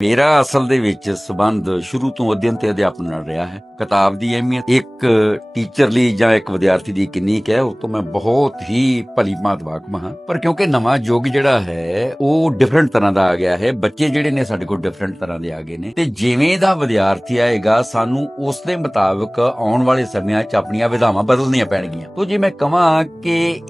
ਮੇਰਾ ਅਸਲ ਦੇ ਵਿੱਚ ਸਬੰਧ ਸ਼ੁਰੂ ਤੋਂ ਅਧਿਐਨ ਤੇ ਅਧਿਆਪਨ ਨਾਲ ਰਿਹਾ ਹੈ। ਕਿਤਾਬ ਦੀ ਅਹਿਮੀਅਤ ਇੱਕ ਟੀਚਰ ਲਈ ਜਾਂ ਇੱਕ ਵਿਦਿਆਰਥੀ ਦੀ ਕਿੰਨੀ ਕੁ ਹੈ, ਉਹ ਤੋਂ ਮੈਂ ਬਹੁਤ ਹੀ ਭਲੀ ਭਾਂਤ ਵਾਕਮ ਹਾਂ। ਪਰ ਕਿਉਂਕਿ ਨਵਾਂ ਯੁੱਗ ਜਿਹੜਾ ਹੈ, ਉਹ ਡਿਫਰੈਂਟ ਤਰ੍ਹਾਂ ਦਾ ਆ ਗਿਆ ਹੈ। ਬੱਚੇ ਜਿਹੜੇ ਨੇ ਸਾਡੇ ਕੋਲ ਡਿਫਰੈਂਟ ਤਰ੍ਹਾਂ ਦੇ ਆ ਗਏ ਨੇ। ਤੇ ਜਿਵੇਂ ਦਾ ਵਿਦਿਆਰਥੀ ਆਏਗਾ, ਸਾਨੂੰ ਉਸ ਦੇ ਮੁਤਾਬਕ ਆਉਣ ਵਾਲੇ ਸਮਿਆਂ 'ਚ ਆਪਣੀਆਂ ਵਿਧਾਵਾਂ ਬਦਲਣੀਆਂ ਪੈਣਗੀਆਂ। ਤੋਂ ਜੇ ਮੈਂ ਕਹਾਂ ਕਿ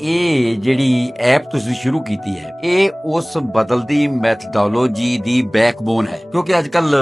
ਇਹ ਜਿਹੜੀ ਐਪ ਤੁਸੀਂ ਸ਼ੁਰੂ ਕੀਤੀ ਹੈ, ਇਹ ਉਸ ਬਦਲਦੀ ਮੈਥਡੋਲੋਜੀ ਦੀ ਬੈਕਬੋਨ ਹੈ। ਕਿਉਂਕਿ ਅੱਜ ਕੱਲ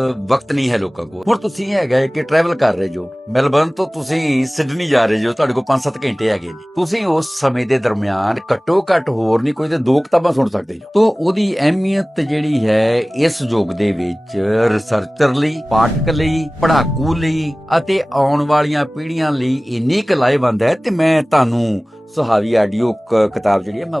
ਵਕਤ ਨਹੀਂ ਹੈ ਲੋਕਾਂ ਕੋਲ। ਹੁਣ ਤੁਸੀਂ ਹੈਗਾ ਕਿ ਟਰੈਵਲ ਕਰ ਰਹੇ ਜੋ, ਮੈਲਬਰਨ ਤੋਂ ਤੁਸੀਂ ਸਿਡਨੀ ਜਾ ਰਹੇ ਜੋ, ਤੁਹਾਡੇ ਕੋਲ 5-7 ਘੰਟੇ ਹੈਗੇ ਨੇ। ਤੁਸੀਂ ਉਸ ਸਮੇਂ ਦੇ ਦਰਮਿਆਨ ਘੱਟੋ ਘੱਟ ਹੋਰ ਨਹੀਂ, ਕੋਈ ਤੇ ਦੋ ਕਿਤਾਬਾਂ ਸੁਣ ਸਕਦੇ ਹੋ ਤੋਂ ਉਹਦੀ ਅਹਿਮੀਅਤ ਜਿਹੜੀ ਹੈ, ਇਸ ਯੁੱਗ ਦੇ ਵਿੱਚ ਰਿਸਰਚਰ ਲਈ, ਪਾਠਕ ਲਈ ਪੜਾਕੂ ਲਈ ਅਤੇ ਆਉਣ ਵਾਲੀਆਂ ਪੀੜ੍ਹੀਆਂ ਲਈ ਇੰਨੀ ਕੁ ਲਾਹੇਵੰਦ ਹੈ, ਤੇ ਮੈਂ ਤੁਹਾਨੂੰ ਸੁਹਾਵੀ ਆਡੀਓ ਕਿਤਾਬ ਜਿਹੜੀ ਹੈ ਮੈਂ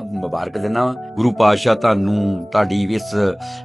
ਮੁਬਾਰਕ ਦਿੰਦਾ ਗੁਰੂ ਪਾਤਸ਼ਾਹ ਤੁਹਾਨੂੰ, ਤੁਹਾਡੀ ਇਸ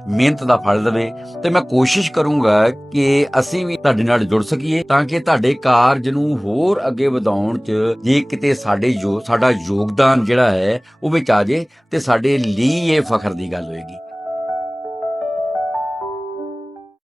ਮਿਹਨਤ ਦਾ ਫਲ ਦੇਵੇ ਤੇ ਮੈਂ ਕੋਸ਼ਿਸ਼ ਕਰੂੰਗਾ ਕਿ ਅਸੀਂ ਵੀ ਤੁਹਾਡੇ ਨਾਲ ਜੁੜ ਸਕੀਏ ਤਾਂ ਕਿ ਤੁਹਾਡੇ ਕਾਰਜ ਨੂੰ ਹੋਰ ਅੱਗੇ ਵਧਾਉਣ 'ਚ ਜੇ ਕਿਤੇ ਸਾਡੇ ਜੋ ਸਾਡਾ ਯੋਗਦਾਨ ਜਿਹੜਾ ਹੈ ਉਹ ਵਿੱਚ ਆ ਜੇ ਤੇ ਸਾਡੇ ਲਈ ਇਹ ਫਖਰ ਦੀ ਗੱਲ ਹੋਏਗੀ।